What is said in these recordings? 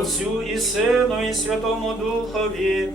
Отцю і Сину, і Святому Духові,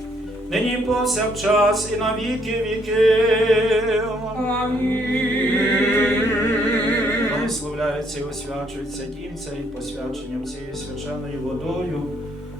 нині повсякчас і на віки віків. Благословляється і освячується дім цей посвяченням цією свяченою водою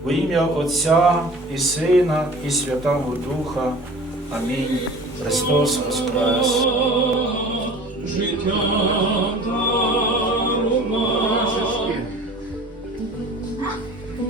во ім'я Отця і Сина, і Святого Духа. Амінь. Христос Воскрес!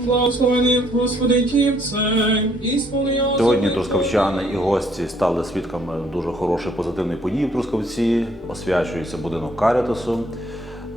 Господи Сьогодні трускавчани і гості стали свідками дуже хорошої позитивної події в Трускавці. Освячується будинок Карітасу.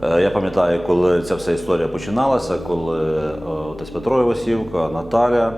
Е, Я пам'ятаю, коли ця вся історія починалася, коли е, отець Петро Івасівка, Наталя,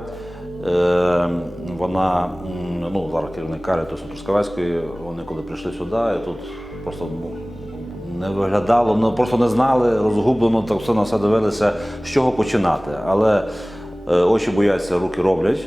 е, вона ну, зараз керівник Карітасу Трускавецької, вони коли прийшли сюди, і тут просто ну, не виглядало, ну просто не знали, розгублено, так все на все дивилися, з чого починати. Але е, очі бояться, руки роблять.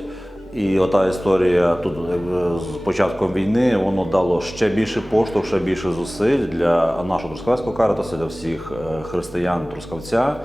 І ота історія тут якби, з початком війни воно дало ще більше поштовх, ще більше зусиль для нашого трускавецького каритасу, для всіх е, християн Трускавця.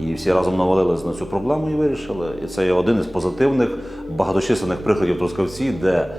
І всі разом навалились на цю проблему і вирішили. І це є один із позитивних багаточисленних прикладів Трускавці, де е,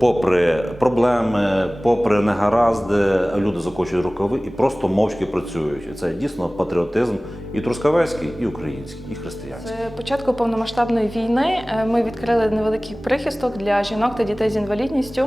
попри проблеми, попри негаразди, люди закочують рукави і просто мовчки працюють. Це дійсно патріотизм і трускавецький, і український, і християнський. З початку повномасштабної війни е, ми відкрили невеликий прихисток для жінок та дітей з інвалідністю,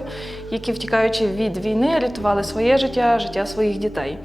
які, втікаючи від війни, рятували своє життя, життя своїх дітей.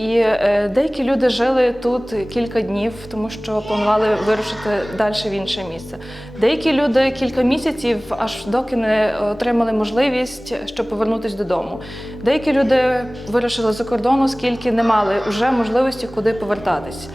І е, деякі люди жили тут кілька днів, тому що планували вирушити далі в інше місце. Деякі люди кілька місяців, аж доки не отримали можливість, щоб повернутися додому. Деякі люди вирушили за кордон, оскільки не мали вже можливості куди повертатись.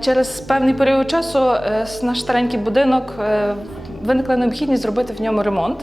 Через певний період часу е, наш старенький будинок е, виникла необхідність зробити в ньому ремонт,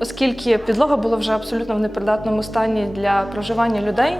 оскільки підлога була вже абсолютно в непридатному стані для проживання людей.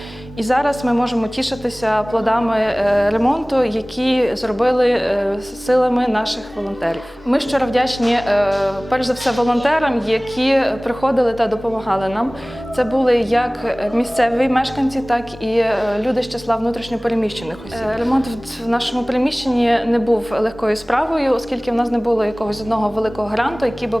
І зараз ми можемо тішитися плодами е, ремонту, які зробили е, силами наших волонтерів. Ми щиро вдячні е, перш за все волонтерам, які приходили та допомагали нам. Це були як місцеві мешканці, так і люди з числа внутрішньопереміщених осіб. Ремонт в нашому приміщенні не був легкою справою, оскільки в нас не було якогось одного великого гранту, який би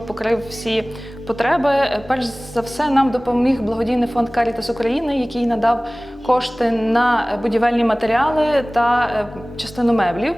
покрив всі потреби. Перш за все, нам допоміг благодійний фонд Карітас України, який надав кошти на будівельні матеріали та е, частину меблів.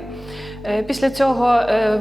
Е, Після цього е,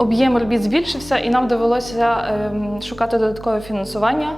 об'єм робіт збільшився, і нам довелося ем, шукати додаткове фінансування.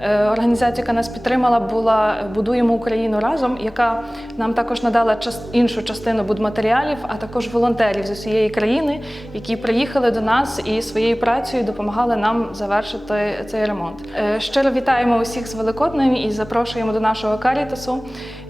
Е, Організація, яка нас підтримала, була Будуємо Україну разом, яка нам також надала іншу частину будматеріалів, а також волонтерів з усієї країни, які приїхали до нас і своєю працею допомагали нам завершити цей ремонт. Е, Щиро вітаємо усіх з Великоднем і запрошуємо до нашого карітасу.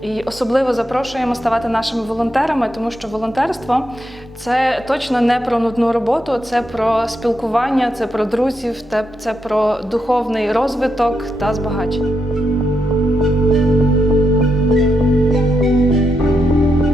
І особливо запрошуємо ставати нашими волонтерами, тому що волонтерство це точно не про нудну роботу, це про спілкування, це про друзів, це про духовний розвиток та збагачення.